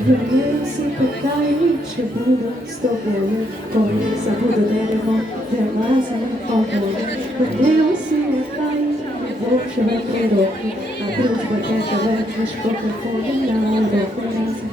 Вернилися питають, чи буду з тобою, коли забуду дерево, де лазила погода. Вернилися літають, Бог живе три роки, а дружба те живе, лиш поки ходить на уроки разом.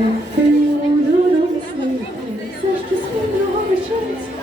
Е, ти у дорослі, все щасливого вечора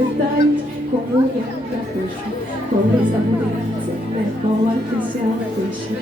питають, кому я напишу, коли забудеться, не ховатися в тиші.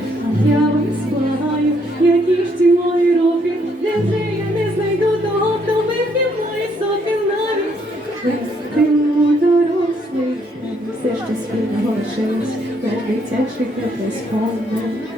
Я висплагаю, які ж ті мої роки, невже я не знайду того, хто вип'є мої соки навіть. Тиму дорослий, все, ще світ горшилось, на дитячих не сповнив.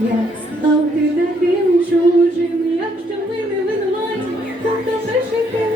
Я став ти таким чужим, якщо ми не винуваті, то хто пише ти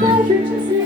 Кажуть часи.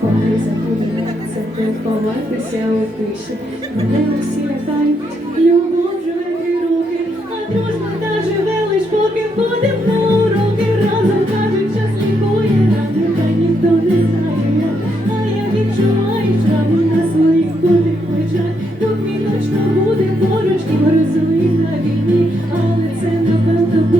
коли забудемо, заплюватися у тиші, мене усі лякають любов.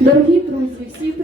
Дорогі